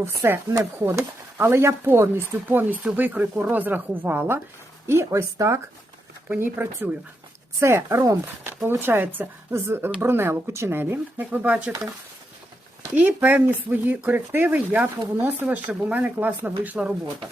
все не входить, але я повністю, повністю викройку розрахувала і ось так по ній працюю. Це ромб, виходить, з брунело кучинелі, як ви бачите. І певні свої корективи я повносила, щоб у мене класна вийшла робота.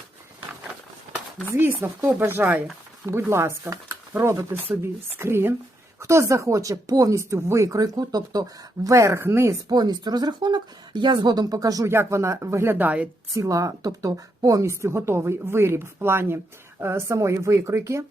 Звісно, хто бажає, будь ласка, робите собі скрін. Хто захоче повністю викройку, тобто верх, низ, повністю розрахунок, я згодом покажу, як вона виглядає ціла, тобто повністю готовий виріб в плані е, самої викройки.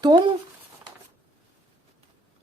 Тому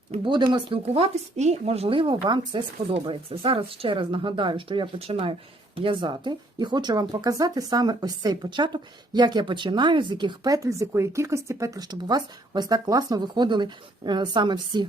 будемо спілкуватись і, можливо, вам це сподобається. Зараз ще раз нагадаю, що я починаю в'язати і хочу вам показати саме ось цей початок, як я починаю, з яких петель, з якої кількості петель, щоб у вас ось так класно виходили е, саме всі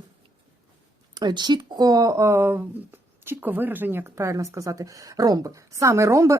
е, чітко. е, Чітко виражені, як правильно сказати, ромби. Саме ромби